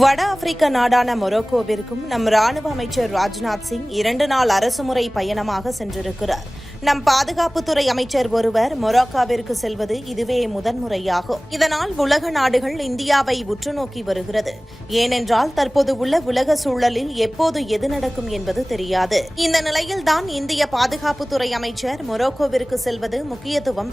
வட ஆப்பிரிக்க நாடான மொரோக்கோவிற்கும் நம் ராணுவ அமைச்சர் ராஜ்நாத் சிங் இரண்டு நாள் அரசுமுறை பயணமாக சென்றிருக்கிறார். நம் பாதுகாப்புத்துறை அமைச்சர் ஒருவர் மொராக்காவிற்கு செல்வது இதுவே முதன்முறையாகும் இதனால் உலக நாடுகள் இந்தியாவை உற்றுநோக்கி வருகிறது. ஏனென்றால் தற்போது உள்ள உலக சூழலில் எப்போது எது நடக்கும் என்பது தெரியாது. இந்த நிலையில்தான் இந்திய பாதுகாப்புத்துறை அமைச்சர் மொரோக்கோவிற்கு செல்வது முக்கியத்துவம்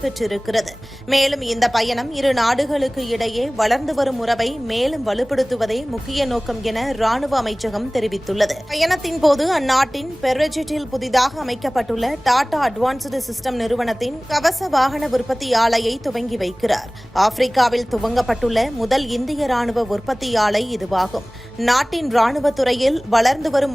பெற்றிருக்கிறது. மேலும் இந்த பயணம் இரு நாடுகளுக்கு இடையே வளர்ந்து வரும் உறவை மேலும் வலுப்படுத்துவதே முக்கிய நோக்கம் என ராணுவ அமைச்சகம் தெரிவித்துள்ளது. பயணத்தின் போது அந்நாட்டின் பெர்ரெஜிட்டில் புதிதாக அமைக்கப்பட்டுள்ள டாடா அட்வான்ஸ்டு சிஸ்டம் நிறுவனத்தின் கவச வாகன உற்பத்தி ஆலையை துவங்கி வைக்கிறார். ஆப்பிரிக்காவில் துவங்கப்பட்டுள்ள முதல் இந்திய ராணுவ உற்பத்தி ஆலை இதுவாகும். நாட்டின் ராணுவத் துறையில் வளர்ந்து வரும்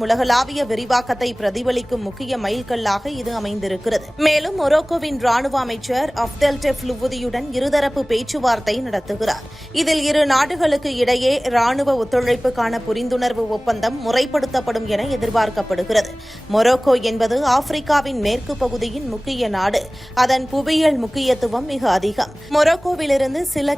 உலகளாவிய விரிவாக்கத்தை பிரதிபலிக்கும் முக்கிய மைல்கல்லாக இது அமைந்திருக்கிறது. மேலும் மொரோக்கோவின் ராணுவ அமைச்சர் அப்தல் டெஃப் லுவுதியுடன் இருதரப்பு பேச்சுவார்த்தை நடத்துகிறார். இதில் இரு நாடுகளுக்கு இடையே ராணுவ ஒத்துழைப்புக்கான புரிந்துணர்வு ஒப்பந்தம் முறைப்படுத்தப்படும் என எதிர்பார்க்கப்படுகிறது. மொரோக்கோ என்பது ஆப்பிரிக்காவின் மேற்கு பகுதியில் பகுதியின் முக்கிய நாடு. அதன் புவியியல் முக்கியத்துவம் மிக அதிகம். மொரோக்கோவிலிருந்து சில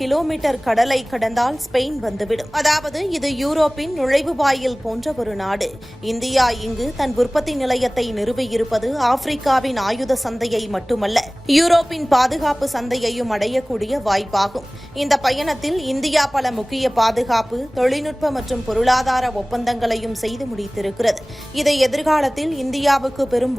கிலோமீட்டர் கடலை கடந்தால் ஸ்பெயின் வந்துவிடும். அதாவது இது யூரோப்பின் நுழைவுவாயில் போன்ற ஒரு நாடு. இந்தியா இங்கு தன் உற்பத்தி நிலையத்தை நிறுவியிருப்பது ஆப்பிரிக்காவின் ஆயுத சந்தையை மட்டுமல்ல யூரோப்பின் பாதுகாப்பு சந்தையையும் அடையக்கூடிய வாய்ப்பாகும். இந்த பயணத்தில் இந்தியா பல முக்கிய பாதுகாப்பு தொழில்நுட்ப மற்றும் பொருளாதார ஒப்பந்தங்களையும் செய்து முடித்திருக்கிறது. இது எதிர்காலத்தில் இந்தியாவுக்கு பெரும்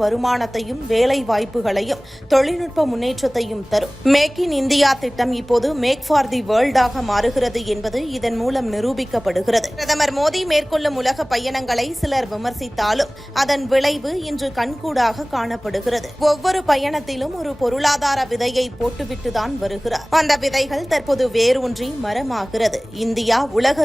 வருமானத்தையும் வேலை வாய்ப்புகளையும் தொழில்நுட்ப முன்னேற்றத்தையும் தரும். மேக் இன் இந்தியா திட்டம் இப்போது மேக் ஃபார் தி வேர்ல்டாக மாறுகிறது என்பது இதன் மூலம் நிரூபிக்கப்படுகிறது. பிரதமர் மோடி மேற்கொள்ளும் உலக பயணங்களை சிலர் விமர்சித்தாலும் அதன் விளைவு இன்று கண்கூடாக காணப்படுகிறது. ஒவ்வொரு பயணத்திலும் ஒரு பொருளாதார விதையை போட்டுவிட்டுதான் வருகிறார். அந்த விதைகள் தற்போது வேரூன்றி மரமாகிறது. இந்தியா உலக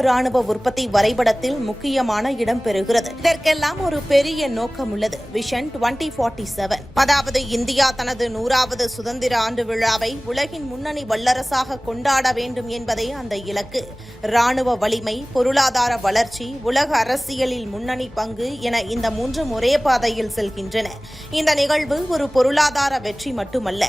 ராணுவ உற்பத்தி வரைபடத்தில் முக்கியமான இடம் பெறுகிறது. இதற்கெல்லாம் ஒரு பெரிய நோக்கம் உள்ளது விஷன் டுவெண்டி ஃபார்ட்டி செவன் அதாவது இந்தியா தனது நூறாவது சுதந்திர ஆண்டு விழாவை உலகின் முன்னணி வல்லரசாக கொண்டாட வேண்டும் என்பதே அந்த இலக்கு. ராணுவ வலிமை பொருளாதார வளர்ச்சி உலக அரசியலில் முன்னணி பங்கு என இந்த மூன்றும் ஒரே பாதையில் செல்கின்றன. இந்த நிகழ்வு ஒரு பொருளாதார வெற்றி மட்டுமல்ல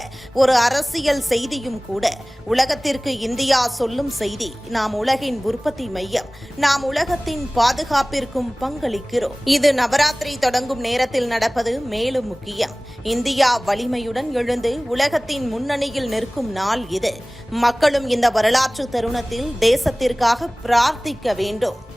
ஒரு அரசியல் செய்தியும் கூட. உலகத்திற்கு இந்தியா சொல்லும் செய்தி நாம் உலகின் உற்பத்தி மையம் நாம் உலகத்தின் பாதுகாப்பிற்கும் பங்களிக்கிறோம். இது நவராத்திரி தொடங்கும் நேரத்தில் நடப்பது மேலும் முக்கியம். இந்தியா இந்தியா வலிமையுடன் எழுந்து உலகத்தின் முன்னணியில் நிற்கும் நாள் இது. மக்களும் இந்த வரலாற்று தருணத்தில் தேசத்திற்காக பிரார்த்திக்க வேண்டும்.